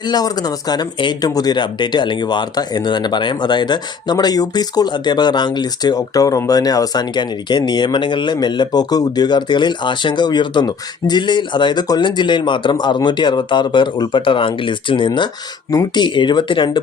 എല്ലാവർക്കും നമസ്കാരം. ഏറ്റവും പുതിയൊരു അപ്ഡേറ്റ് അല്ലെങ്കിൽ വാർത്ത എന്ന് തന്നെ പറയാം. അതായത് നമ്മുടെ യു പി സ്കൂൾ അധ്യാപക റാങ്ക് ലിസ്റ്റ് ഒക്ടോബർ ഒമ്പതിന് അവസാനിക്കാനിരിക്കെ നിയമനങ്ങളിലെ മെല്ലെപ്പോക്ക് ഉദ്യോഗാർത്ഥികളിൽ ആശങ്ക ഉയർത്തുന്നു. ജില്ലയിൽ അതായത് കൊല്ലം ജില്ലയിൽ മാത്രം അറുന്നൂറ്റി അറുപത്തി പേർ ഉൾപ്പെട്ട റാങ്ക് ലിസ്റ്റിൽ നിന്ന് നൂറ്റി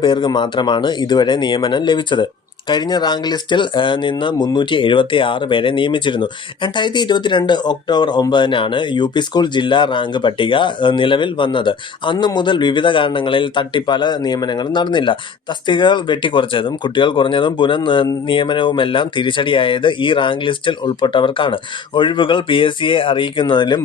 പേർക്ക് മാത്രമാണ് ഇതുവരെ നിയമനം ലഭിച്ചത്. കഴിഞ്ഞ റാങ്ക് ലിസ്റ്റിൽ നിന്ന് മുന്നൂറ്റി എഴുപത്തി ആറ് പേരെ നിയമിച്ചിരുന്നു. രണ്ടായിരത്തി ഇരുപത്തിരണ്ട് ഒക്ടോബർ ഒമ്പതിനാണ് യു പി സ്കൂൾ ജില്ലാ റാങ്ക് പട്ടിക നിലവിൽ വന്നത്. അന്നു മുതൽ വിവിധ കാരണങ്ങളിൽ തട്ടിപ്പല നിയമനങ്ങളും നടന്നില്ല. തസ്തികകൾ വെട്ടിക്കുറച്ചതും കുട്ടികൾ കുറഞ്ഞതും പുനർ നിയമനവുമെല്ലാം തിരിച്ചടിയായത് ഈ റാങ്ക് ലിസ്റ്റിൽ ഉൾപ്പെട്ടവർക്കാണ്. ഒഴിവുകൾ പി എസ് സിയെ അറിയിക്കുന്നതിലും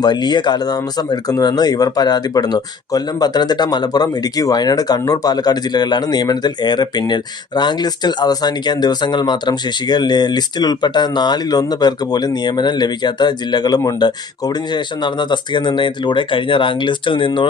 വലിയ കാലതാമസം എടുക്കുന്നുവെന്ന് ഇവർ പരാതിപ്പെടുന്നു. കൊല്ലം പത്തനംതിട്ട മലപ്പുറം ഇടുക്കി വയനാട് കണ്ണൂർ പാലക്കാട് ജില്ലകളിലാണ് നിയമനത്തിൽ ഏറെ പിന്നിൽ. റാങ്ക് ലിസ്റ്റിൽ അവസാനിക്കാൻ ദിവസങ്ങൾ മാത്രം ശേഷിക്കെ ലിസ്റ്റിൽ ഉൾപ്പെട്ട നാലിലൊന്ന് പേർക്ക് പോലും നിയമനം ലഭിക്കാത്ത ജില്ലകളുമുണ്ട്. കോവിഡിന് ശേഷം നടന്ന തസ്തിക നിർണയത്തിലൂടെ കഴിഞ്ഞ റാങ്ക് ലിസ്റ്റിൽ നിന്ന്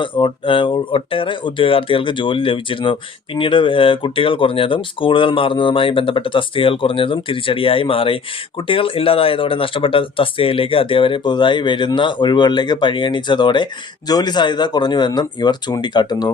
ഒട്ടേറെ ഉദ്യോഗാർത്ഥികൾക്ക് ജോലി ലഭിച്ചിരുന്നു. പിന്നീട് കുട്ടികൾ കുറഞ്ഞതും സ്കൂളുകൾ മാറുന്നതുമായി ബന്ധപ്പെട്ട തസ്തികകൾ കുറഞ്ഞതും തിരിച്ചടിയായി മാറി. കുട്ടികൾ ഇല്ലാതായതോടെ നഷ്ടപ്പെട്ട തസ്തികയിലേക്ക് അധ്യാപകരെ പുതുതായി വരുന്ന ഒഴിവുകളിലേക്ക് പരിഗണിച്ചതോടെ ജോലി സാധ്യത കുറഞ്ഞുവെന്നും ഇവർ ചൂണ്ടിക്കാട്ടുന്നു.